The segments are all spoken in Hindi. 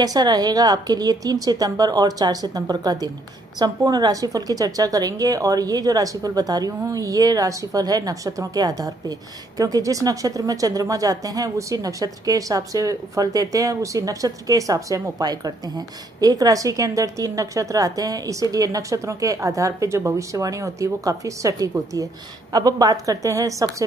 कैसा रहेगा आपके लिए तीन सितंबर और चार सितंबर का दिन? संपूर्ण राशिफल की चर्चा करेंगे और ये जो राशिफल बता रही हूँ, ये राशिफल है नक्षत्रों के आधार पे। क्योंकि जिस नक्षत्र में चंद्रमा जाते हैं, उसी नक्षत्र के हिसाब से फल देते हैं, उसी नक्षत्र के हिसाब से हम उपाय करते हैं। एक राशि के अंदर तीन नक्षत्र आते हैं, इसीलिए नक्षत्रों के आधार पर जो भविष्यवाणी होती है, वो काफ़ी सटीक होती है। अब हम बात करते हैं सबसे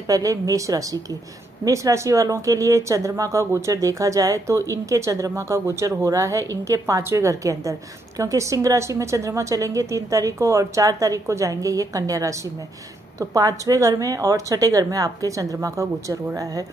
पहले मेष राशि की। मेष राशि वालों के लिए चंद्रमा का गोचर देखा जाए तो इनके चंद्रमा का गोचर हो रहा है इनके पाँचवें घर के अंदर, क्योंकि सिंह राशि में चंद्रमा चलेंगे तीन तारीख को और चार तारीख को जाएँगे ये कन्या राशि में। तो पाँचवें घर में और छठे घर में आपके चंद्रमा का गोचर हो रहा है।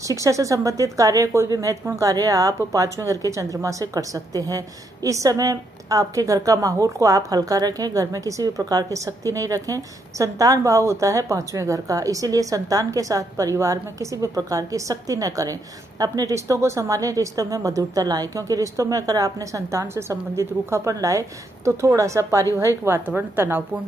शिक्षा से संबंधित कार्य, कोई भी महत्वपूर्ण कार्य आप पाँचवें घर के चंद्रमा से कर सकते हैं। इस समय आपके घर का माहौल को आप हल्का रखें, घर में किसी भी प्रकार की शक्ति नहीं रखें। संतान भाव होता है पाँचवें घर का, इसीलिए संतान के साथ परिवार में किसी भी प्रकार की शक्ति न करें। अपने रिश्तों को संभालें, रिश्तों में मधुरता लाएँ, क्योंकि रिश्तों में अगर आपने संतान से संबंधित रूखापन लाए तो थोड़ा सा पारिवारिक वातावरण तनावपूर्ण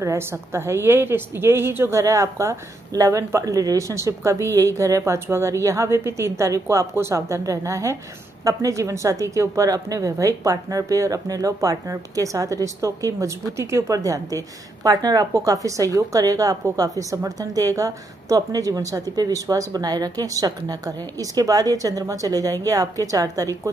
रह सकता है। यही यही जो घर है आपका लव रिलेशनशिप का भी यही घर है पांचवा घर। यहाँ पे भी तीन तारीख को आपको सावधान रहना है। अपने जीवन साथी के ऊपर, अपने वैवाहिक पार्टनर पे और अपने लव पार्टनर के साथ रिश्तों की मजबूती के ऊपर ध्यान दें। पार्टनर आपको काफ़ी सहयोग करेगा, आपको काफ़ी समर्थन देगा तो अपने जीवन साथी पे विश्वास बनाए रखें, शक न करें। इसके बाद ये चंद्रमा चले जाएँगे आपके चार तारीख को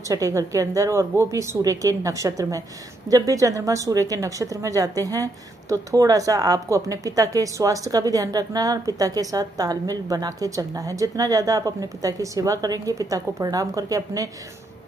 छठे घर के अंदर और वो भी सूर्य के नक्षत्र में। जब भी चंद्रमा सूर्य के नक्षत्र में जाते हैं तो थोड़ा सा आपको अपने पिता के स्वास्थ्य का भी ध्यान रखना है और पिता के साथ तालमेल बना के चलना है। जितना ज़्यादा आप अपने पिता की सेवा करेंगे, पिता को प्रणाम करके अपने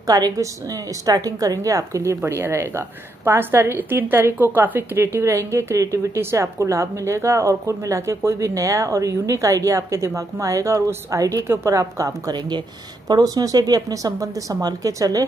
कार्य की स्टार्टिंग करेंगे, आपके लिए बढ़िया रहेगा। पाँच तारीख, तीन तारीख को काफ़ी क्रिएटिव रहेंगे क्रिएटिविटी से आपको लाभ मिलेगा और कुल मिला के कोई भी नया और यूनिक आइडिया आपके दिमाग में आएगा और उस आइडिया के ऊपर आप काम करेंगे। पड़ोसियों से भी अपने संबंध संभाल के चले,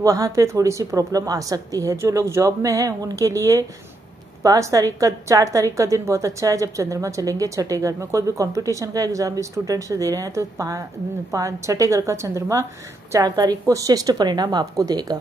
वहाँ पर थोड़ी सी प्रॉब्लम आ सकती है। जो लोग जॉब में हैं, उनके लिए पाँच तारीख का, चार तारीख का दिन बहुत अच्छा है, जब चंद्रमा चलेंगे छठे घर में। कोई भी कंपटीशन का एग्ज़ाम स्टूडेंट्स दे रहे हैं तो पाँच छठे घर का चंद्रमा चार तारीख को श्रेष्ठ परिणाम आपको देगा।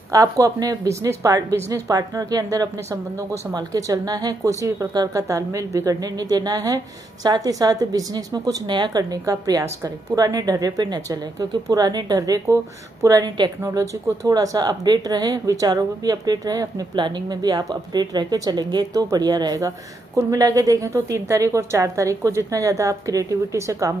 आपको अपने बिज़नेस पार्ट बिज़नेस पार्टनर के अंदर अपने संबंधों को संभाल के चलना है किसी भी प्रकार का तालमेल बिगड़ने नहीं देना है, साथ ही साथ बिज़नेस में कुछ नया करने का प्रयास करें। पुराने ढर्रे पे न चलें, क्योंकि पुराने ढर्रे को, पुरानी टेक्नोलॉजी को थोड़ा सा अपडेट रहें, विचारों में भी अपडेट रहें, अपनी प्लानिंग में भी आप अपडेट रह के चलेंगे तो बढ़िया रहेगा। कुल मिला के देखें तो तीन तारीख और चार तारीख को जितना ज़्यादा आप क्रिएटिविटी से काम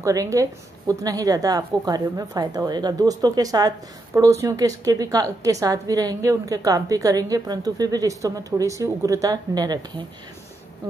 करेंगे, उतना ही ज़्यादा आपको कार्यों में फ़ायदा होएगा। दोस्तों के साथ, पड़ोसियों के भी के साथ भी रहेंगे, उनके काम भी करेंगे, परंतु फिर भी रिश्तों में थोड़ी सी उग्रता न रखें।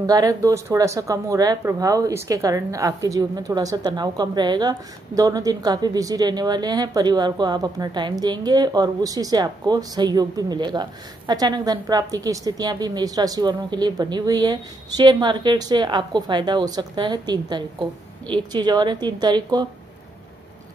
गारक दोष थोड़ा सा कम हो रहा है, प्रभाव इसके कारण आपके जीवन में थोड़ा सा तनाव कम रहेगा। दोनों दिन काफ़ी बिज़ी रहने वाले हैं, परिवार को आप अपना टाइम देंगे और उसी से आपको सहयोग भी मिलेगा। अचानक धन प्राप्ति की स्थितियाँ भी मेष राशि वालों के लिए बनी हुई है। शेयर मार्केट से आपको फ़ायदा हो सकता है तीन तारीख को। एक चीज़ और है, तीन तारीख को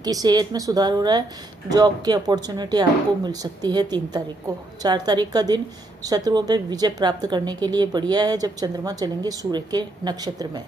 की सेहत में सुधार हो रहा है जॉब की अपॉर्चुनिटी आपको मिल सकती है तीन तारीख को। चार तारीख का दिन शत्रुओं पर विजय प्राप्त करने के लिए बढ़िया है, जब चंद्रमा चलेंगे सूर्य के नक्षत्र में।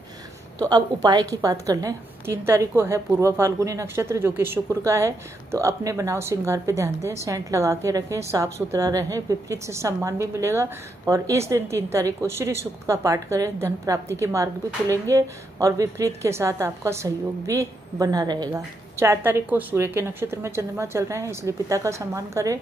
तो अब उपाय की बात कर लें। तीन तारीख को है पूर्व फाल्गुनी नक्षत्र, जो कि शुक्र का है। तो अपने बनाव श्रृंगार पे ध्यान दें, सेंट लगा के रखें, साफ़ सुथरा रहें, विपरीत से सम्मान भी मिलेगा। और इस दिन तीन तारीख को श्री सुक्त का पाठ करें, धन प्राप्ति के मार्ग भी खुलेंगे और विपरीत के साथ आपका सहयोग भी बना रहेगा। चार तारीख को सूर्य के नक्षत्र में चंद्रमा चल रहे हैं इसलिए पिता का सम्मान करें।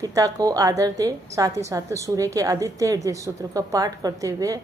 पिता को आदर दे साथ ही साथ सूर्य के आदित्य हृदय सूत्र का पाठ करते हुए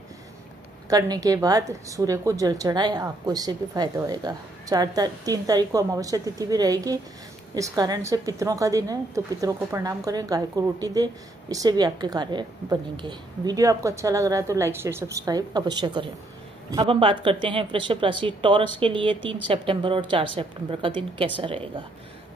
करने के बाद सूर्य को जल चढ़ाए आपको इससे भी फ़ायदा होएगा। चार तार, तीन तारीख को अमावस्या तिथि भी रहेगी इस कारण से पितरों का दिन है तो पितरों को प्रणाम करें गाय को रोटी दे इससे भी आपके कार्य बनेंगे। वीडियो आपको अच्छा लग रहा है तो लाइक शेयर सब्सक्राइब अवश्य करें। अब हम बात करते हैं वृषभ राशि टॉरस के लिए तीन सितंबर और चार सितंबर का दिन कैसा रहेगा?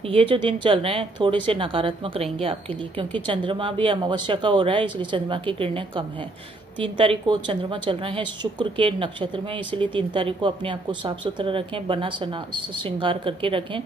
ये जो दिन चल रहे हैं, थोड़े से नकारात्मक रहेंगे आपके लिए, क्योंकि चंद्रमा भी अमावस्या का हो रहा है, इसलिए चंद्रमा की किरणें कम है। तीन तारीख को चंद्रमा चल रहे हैं शुक्र के नक्षत्र में, इसलिए तीन तारीख को अपने आप को साफ़ सुथरा रखें, बना सना, श्रृंगार करके रखें।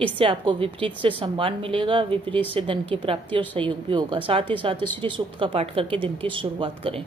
इससे आपको विपरीत से सम्मान मिलेगा, विपरीत से धन की प्राप्ति और सहयोग भी होगा। साथ ही साथ श्री सूक्त का पाठ करके दिन की शुरुआत करें।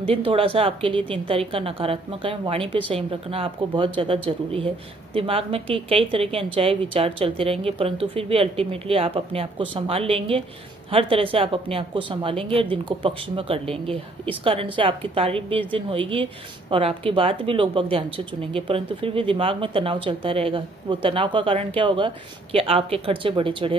दिन थोड़ा सा आपके लिए तीन तारीख का नकारात्मक है। वाणी पे संयम रखना आपको बहुत ज़्यादा ज़रूरी है। दिमाग में कई कई तरह के अनचाहे विचार चलते रहेंगे, परंतु फिर भी अल्टीमेटली आप अपने आप को संभाल लेंगे। हर तरह से आप अपने आप को संभालेंगे और दिन को पक्ष में कर लेंगे। इस कारण से आपकी तारीफ़ भी इस दिन होगी और आपकी बात भी लोग बहुत ध्यान से चुनेंगे परंतु फिर भी दिमाग में तनाव चलता रहेगा। वो तनाव का कारण क्या होगा कि आपके खर्चे बड़े चढ़े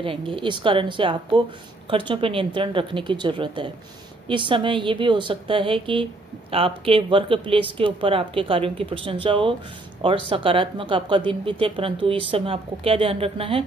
रहेंगे। इस कारण से आपको खर्चों पर नियंत्रण रखने की ज़रूरत है। इस समय ये भी हो सकता है कि आपके वर्क प्लेस के ऊपर आपके कार्यों की प्रशंसा हो और सकारात्मक आपका दिन बीते, परंतु इस समय आपको क्या ध्यान रखना है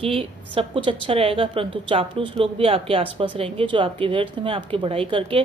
कि सब कुछ अच्छा रहेगा, परंतु चापलूस लोग भी आपके आसपास रहेंगे जो आपके व्यर्थ में आपकी बढ़ाई करके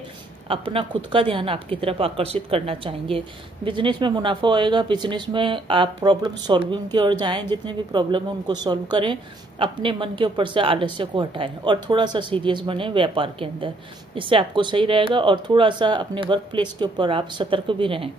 अपना खुद का ध्यान आपकी तरफ़ आकर्षित करना चाहेंगे। बिज़नेस में मुनाफा होएगा बिज़नेस में आप प्रॉब्लम सॉल्विंग की ओर जाएँ, जितने भी प्रॉब्लम है उनको सॉल्व करें, अपने मन के ऊपर से आलस्य को हटाएँ और थोड़ा सा सीरियस बने व्यापार के अंदर। इससे आपको सही रहेगा और थोड़ा सा अपने वर्क प्लेस के ऊपर आप सतर्क भी रहें।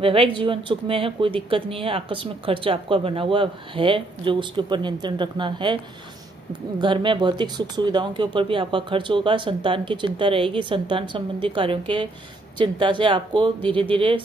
वैवाहिक जीवन सुख में है, कोई दिक्कत नहीं है, आकस्मिक खर्च आपका बना हुआ है, जो उसके ऊपर नियंत्रण रखना है। घर में भौतिक सुख सुविधाओं के ऊपर भी आपका खर्च होगा, संतान की चिंता रहेगी, संतान संबंधी कार्यों के चिंता से आपको धीरे धीरे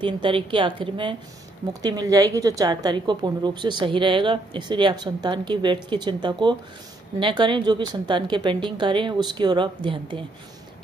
तीन तारीख के आखिर में मुक्ति मिल जाएगी, जो चार तारीख को पूर्ण रूप से सही रहेगा। इसलिए आप संतान की व्यर्थ की चिंता को न करें, जो भी संतान के पेंडिंग कार्य हैं, उसकी ओर आप ध्यान दें।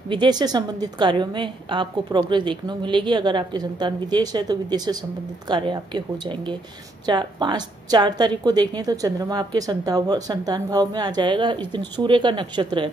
विदेश से संबंधित कार्यों में आपको प्रोग्रेस देखने को मिलेगी। अगर आपके संतान विदेश है तो विदेश से संबंधित कार्य आपके हो जाएँगे। चार, पाँच, चार तारीख को देखें तो चंद्रमा आपके संतान संतान भाव में आ जाएगा। इस दिन सूर्य का नक्षत्र है।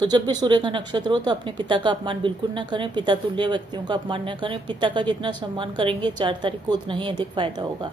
तो जब भी सूर्य का नक्षत्र हो तो अपने पिता का अपमान बिल्कुल ना करें। पिता तुल्य व्यक्तियों का अपमान न करें। पिता का जितना सम्मान करेंगे, चार तारीख को उतना ही अधिक फ़ायदा होगा।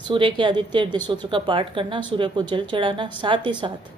सूर्य के आदित्य हृदय का पाठ करना, सूर्य को जल चढ़ाना, साथ ही साथ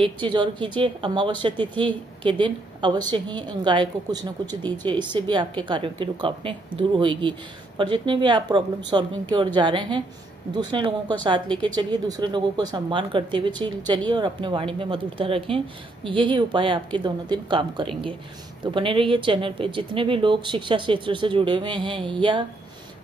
एक चीज़ और कीजिए, अमावस्या तिथि के दिन अवश्य ही गाय को कुछ न कुछ दीजिए, इससे भी आपके कार्यों की रुकावटें दूर होगी और जितने भी आप प्रॉब्लम सॉल्विंग की ओर जा रहे हैं, दूसरे लोगों का साथ लेके चलिए, दूसरे लोगों को सम्मान करते हुए चलिए और अपने वाणी में मधुरता रखें, यही उपाय आपके दोनों दिन काम करेंगे। तो बने रहिए चैनल पे। जितने भी लोग शिक्षा क्षेत्र से जुड़े हुए हैं या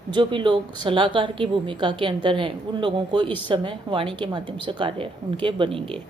जो भी लोग सलाहकार की भूमिका के अंदर हैं, उन लोगों को इस समय वाणी के माध्यम से कार्य उनके बनेंगे।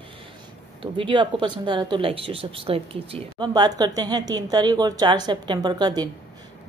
तो वीडियो आपको पसंद आ रहा तो लाइक शेयर सब्सक्राइब कीजिए। अब हम बात करते हैं तीन तारीख और चार सितंबर का दिन।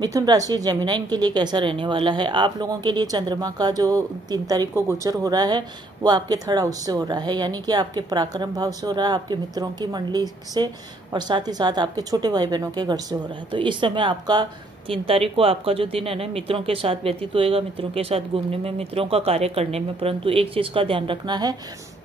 मिथुन राशि जेमिनाइन के लिए कैसा रहने वाला है? आप लोगों के लिए चंद्रमा का जो तीन तारीख को गोचर हो रहा है, वो आपके थर्ड हाउस से हो रहा है। यानी कि आपके पराक्रम भाव से हो रहा है, आपके मित्रों की मंडली से और साथ ही साथ आपके छोटे भाई बहनों के घर से हो रहा है। तो इस समय आपका तीन तारीख को आपका जो दिन है ना, मित्रों के साथ व्यतीत होएगा, मित्रों के साथ घूमने में, मित्रों का कार्य करने में, परंतु एक चीज़ का ध्यान रखना है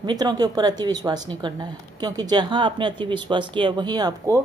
मित्रों के ऊपर अति विश्वास नहीं करना है, क्योंकि जहाँ आपने अति विश्वास किया, वहीं आपको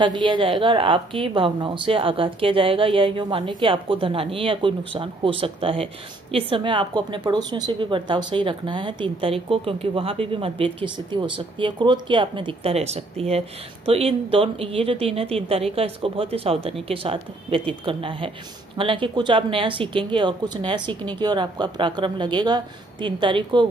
ठग लिया जाएगा और आपकी भावनाओं से आघात किया जाएगा या यूँ माने कि आपको धनानी या कोई नुकसान हो सकता है। इस समय आपको अपने पड़ोसियों से भी बर्ताव सही रखना है तीन तारीख को, क्योंकि वहाँ पर भी मतभेद की स्थिति हो सकती है, क्रोध की आप में दिखता रह सकती है। तो इन दोनों, ये जो दिन है, तीन तारीख का, इसको बहुत ही सावधानी के साथ व्यतीत करना है। हालाँकि कुछ आप नया सीखेंगे और कुछ नया सीखने की और आपका पराक्रम लगेगा। तीन तारीख को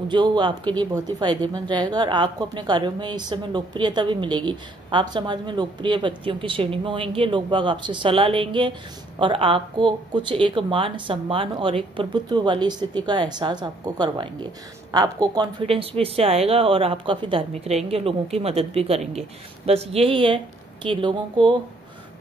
जो आपके लिए बहुत ही फ़ायदेमंद रहेगा और आपको अपने कार्यों में इस समय लोकप्रियता भी मिलेगी। आप समाज में लोकप्रिय व्यक्तियों की श्रेणी में होंगे, लोग बाग आपसे सलाह लेंगे और आपको कुछ एक मान, सम्मान और एक प्रभुत्व वाली स्थिति का एहसास आपको करवाएँगे। आपको कॉन्फिडेंस भी इससे आएगा और आप काफ़ी धार्मिक रहेंगे, लोगों की मदद भी करेंगे। बस यही है कि लोगों को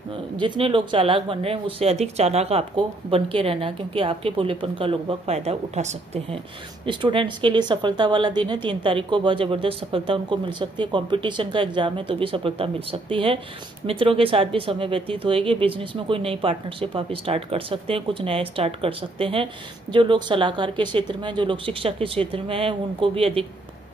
जितने लोग चालाक बन रहे हैं, उससे अधिक चालाक आपको बन के रहना क्योंकि आपके भोलेपन का लोग बहुत फ़ायदा उठा सकते हैं। स्टूडेंट्स के लिए सफलता वाला दिन है, तीन तारीख को बहुत ज़बरदस्त सफलता उनको मिल सकती है। कंपटीशन का एग्ज़ाम है तो भी सफलता मिल सकती है। मित्रों के साथ भी समय व्यतीत होएगी। बिज़नेस में कोई नई पार्टनरशिप आप स्टार्ट कर सकते हैं, कुछ नया स्टार्ट कर सकते हैं। जो लोग सलाहकार के क्षेत्र में जो लोग शिक्षा के क्षेत्र में हैं, उनको भी अधिक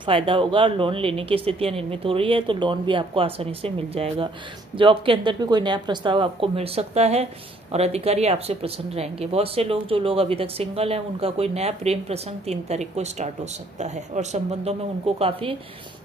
फ़ायदा होगा लोन लेने की स्थितियाँ निर्मित हो रही है तो लोन भी आपको आसानी से मिल जाएगा। जॉब के अंदर भी कोई नया प्रस्ताव आपको मिल सकता है और अधिकारी आपसे प्रसन्न रहेंगे। बहुत से लोग, जो लोग अभी तक सिंगल हैं, उनका कोई नया प्रेम प्रसंग तीन तारीख को स्टार्ट हो सकता है और संबंधों में उनको काफ़ी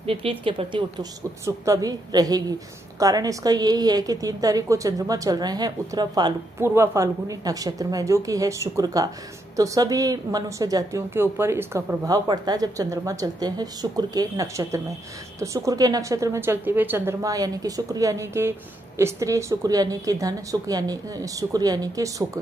विपरीत के प्रति उत्सुकता भी रहेगी। कारण इसका यही है कि तीन तारीख को चंद्रमा चल रहे हैं उत्तरा फाल्गु पूर्वा फाल्गुनी नक्षत्र में, जो कि है शुक्र का। तो सभी मनुष्य जातियों के ऊपर इसका प्रभाव पड़ता है जब चंद्रमा चलते हैं शुक्र के नक्षत्र में। तो शुक्र के नक्षत्र में चलते हुए चंद्रमा यानी कि शुक्र यानी कि स्त्री, शुक्र यानी कि धन सुख यानी, शुक्र यानी कि सुख।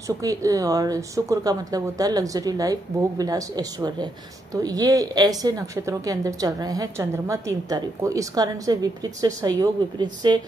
सुखी और शुक्र का मतलब होता है लग्जरी लाइफ भोग विलास ऐश्वर्य। तो ये ऐसे नक्षत्रों के अंदर चल रहे हैं, चंद्रमा तीन तारीख को। इस कारण से विपरीत से सहयोग, विपरीत से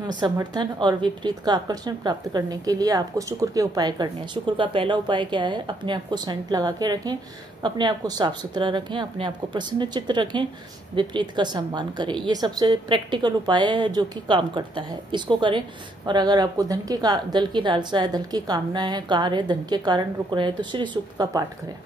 समर्थन और विपरीत का आकर्षण प्राप्त करने के लिए आपको शुक्र के उपाय करने हैं। शुक्र का पहला उपाय क्या है? अपने आप को सेंट लगा के रखें, अपने आप को साफ़ सुथरा रखें, अपने आप को प्रसन्न चित्त रखें, विपरीत का सम्मान करें। ये सबसे प्रैक्टिकल उपाय है जो कि काम करता है। इसको करें और अगर आपको धन के का दल की लालसा है, धन की कामना है कार है धन के कारण रुक रहे हैं तो श्री सूक्त का पाठ करें।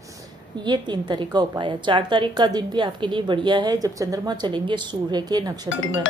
ये तीन तारीख का उपाय है। चार तारीख का दिन भी आपके लिए बढ़िया है। जब चंद्रमा चलेंगे, सूर्य के नक्षत्र में।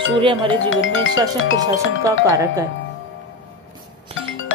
सूर्य हमारे जीवन में शासन प्रशासन का कारक है।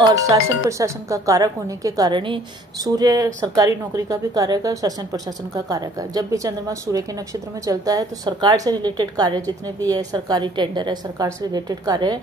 और शासन प्रशासन का कारक होने के कारण ही सूर्य सरकारी नौकरी का भी कारक है शासन प्रशासन का कारक है। जब भी चंद्रमा सूर्य के नक्षत्र में चलता है तो सरकार से रिलेटेड कार्य जितने भी है, सरकारी टेंडर है, सरकार से रिलेटेड कार्य है,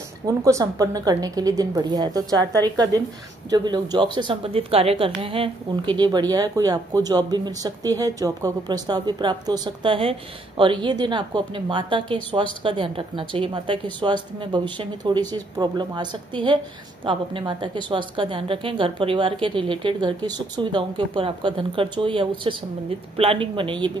उनको संपन्न करने के लिए दिन बढ़िया है। तो चार तारीख का दिन, जो भी लोग जॉब से संबंधित कार्य कर रहे हैं, उनके लिए बढ़िया है। कोई आपको जॉब भी मिल सकती है जॉब का कोई प्रस्ताव भी प्राप्त हो सकता है। और ये दिन आपको अपने माता के स्वास्थ्य का ध्यान रखना चाहिए। माता के स्वास्थ्य में भविष्य में थोड़ी सी प्रॉब्लम आ सकती है तो आप अपने अपने माता के स्वास्थ्य का ध्यान रखें। घर परिवार के रिलेटेड घर की सुख सुविधाओं के ऊपर आपका धन खर्च हो या उससे संबंधित प्लानिंग बने, ये भी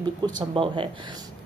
बिल्कुल संभव है।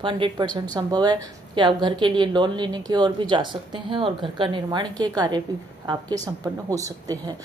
हंड्रेड परसेंट संभव है कि आप घर के लिए लोन लेने की ओर भी जा सकते हैं और घर का निर्माण के कार्य भी आपके संपन्न हो सकते हैं।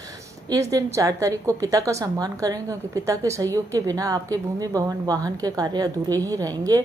इस दिन चार तारीख को पिता का सम्मान करें, क्योंकि पिता के सहयोग के बिना आपके भूमि, भवन, वाहन के कार्य अधूरे ही रहेंगे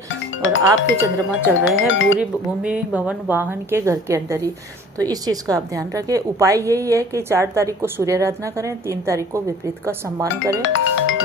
और आपके चंद्रमा चल रहे हैं भूरी भूमि, भवन, वाहन के घर के अंदर ही। तो इस चीज़ का आप ध्यान रखें। उपाय यही है कि चार तारीख को सूर्य आराधना करें, तीन तारीख को विपरीत का सम्मान करें।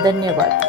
धन्यवाद।